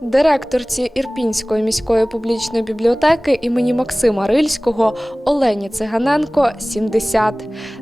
Директорці Ірпінської міської публічної бібліотеки імені Максима Рильського Олені Циганенко 70.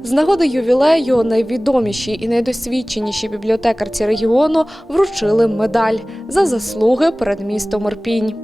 З нагоди ювілею найвідоміші і найдосвідченіші бібліотекарці регіону вручили медаль за заслуги перед містом Ірпінь.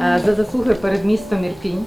Е, за заслуги перед містом Ірпінь,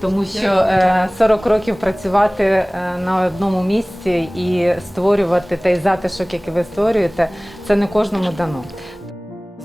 тому що е, 40 років працювати е, на одному місці і створювати той затишок, який ви створюєте, це не кожному дано.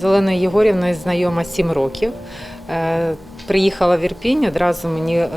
З Оленою Єгорівною знайома 7 років. Е, Приїхала в Ірпінь, одразу мені е,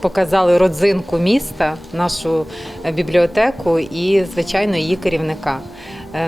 показали родзинку міста, нашу е, бібліотеку і, звичайно, її керівника.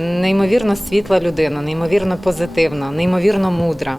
Неймовірно світла людина, неймовірно позитивна, неймовірно мудра.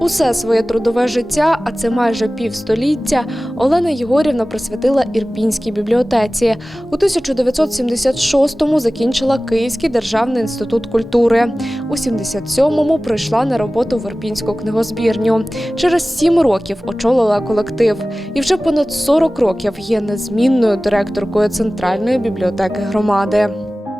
Усе своє трудове життя, а це майже півстоліття, Олена Єгорівна присвятила Ірпінській бібліотеці. У 1976-му закінчила Київський державний інститут культури. У 77-му прийшла на роботу в Ірпінську книгозбірню. Через сім років очолила колектив і вже понад 40 років є незмінною директоркою центральної бібліотеки громади.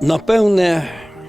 Напевне,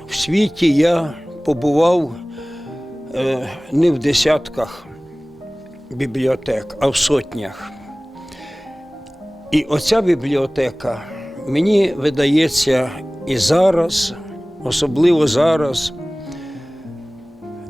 в світі я побував не в десятках бібліотек, а в сотнях. І оця бібліотека мені видається і зараз, особливо зараз,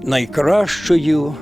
найкращою,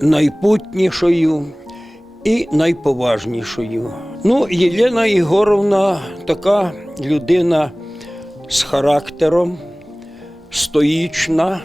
найпутнішою і найповажнішою. Ну, Єлена Ігоровна така людина з характером, стоїчна,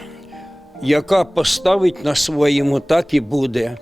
яка поставить на своєму, так і буде.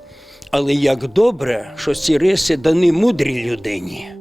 Але як добре, що ці риси дані мудрій людині.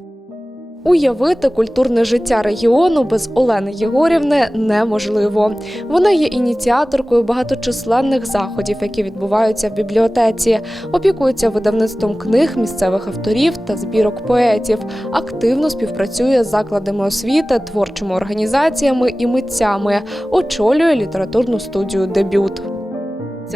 Уявити культурне життя регіону без Олени Єгорівни неможливо. Вона є ініціаторкою багаточисленних заходів, які відбуваються в бібліотеці, опікується видавництвом книг місцевих авторів та збірок поетів, активно співпрацює з закладами освіти, творчими організаціями і митцями, очолює літературну студію Дебют.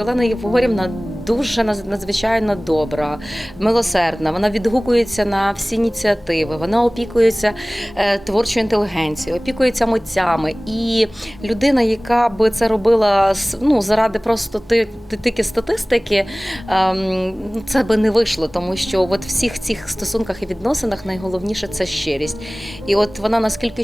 Олена Євгорівна дуже надзвичайно добра, милосердна. Вона відгукується на всі ініціативи. Вона опікується е, творчою інтелігенцією, опікується митцями. І людина, яка би це робила ну, заради просто тих. ти, тільки статистики, ем, це би не вийшло, тому що от всіх цих стосунках і відносинах найголовніше це щирість. І от вона наскільки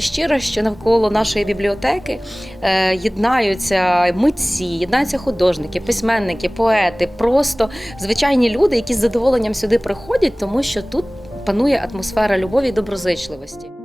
щира, що навколо нашої бібліотеки е, єднаються митці, єднаються художники, письменники, поети, просто звичайні люди, які з задоволенням сюди приходять, тому що тут панує атмосфера любові і доброзичливості.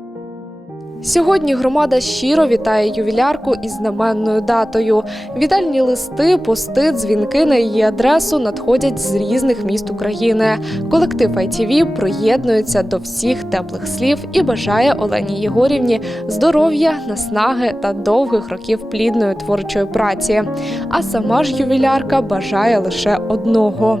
Сьогодні громада щиро вітає ювілярку із знаменною датою. Вітальні листи, пости, дзвінки на її адресу надходять з різних міст України. Колектив ITV приєднується до всіх теплих слів і бажає Олені Єгорівні здоров'я, наснаги та довгих років плідної творчої праці. А сама ж ювілярка бажає лише одного.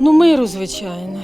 Ну, миру, звичайно.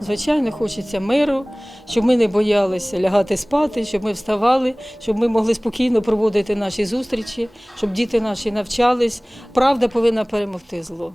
Звичайно, хочеться миру, щоб ми не боялися лягати спати, щоб ми вставали, щоб ми могли спокійно проводити наші зустрічі, щоб діти наші навчались. Правда повинна перемогти зло.